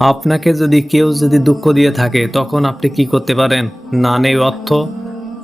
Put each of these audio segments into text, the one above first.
আপনাকে যদি কেউ যদি দুঃখ দিয়ে থাকে, তখন আপনি কি করতে পারেন? না নেই অর্থ,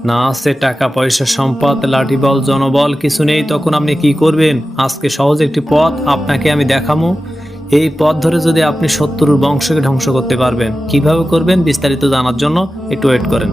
না আছে টাকা, পয়সা, সম্পদ, লাঠি, বল, জনবল, কিছু নেই, তখন আপনি কি করবেন? আজকে সহজ একটি পথ আপনাকে আমি দেখামো। এই পথ ধরে যদি আপনি শত্রুর বংশকে ধ্বংস করতে পারবেন, কীভাবে করবেন বিস্তারিত জানার জন্য একটু ওয়েট করেন।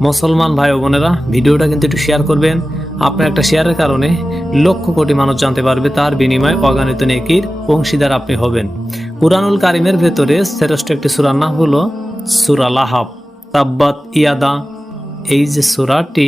মুসলমান ভাই বোনেরা, ভিডিওটা কিন্তু একটু শেয়ার করবেন। আপনার একটা শেয়ারের কারণে লক্ষ কোটি মানুষ জানতে পারবে, তার বিনিময়ে অগণিত নেকির অংশীদার আপনি হবেন। কুরআনুল কারিমের ভেতরে শ্রেষ্ঠ একটি সুরার নাম হলো সুরা লাহাব। তাব্বাত, ইয়াদা। এই যে সুরাটি,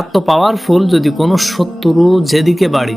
এত পাওয়ারফুল যদি কোনো শত্রু যেদিকে বাড়ি,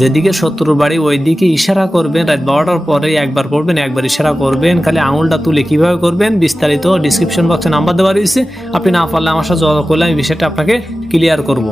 যেদিকে শত্রুর বাড়ি ওই দিকে ইশারা করবেন, রাত বারোটার পরে একবার করবেন একবার ইশারা করবেন, খালি আঙুলটা তুলে কীভাবে করবেন, বিস্তারিত ডিসক্রিপশন বক্সে নাম্বার দেওয়া রয়েছে। আপনি না পারলে আমার সাথে যোগাযোগ করলে আমি বিষয়টা আপনাকে ক্লিয়ার করব।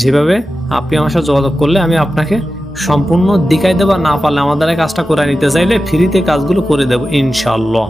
যেভাবে আপনি আমার সাথে যোগাযোগ করলে আমি আপনাকে সম্পূর্ণ দিকায় দেওয়া না পারলে আমাদের কাজটা করে নিতে চাইলে ফ্রিতে কাজগুলো করে দেবো ইনশাল্লাহ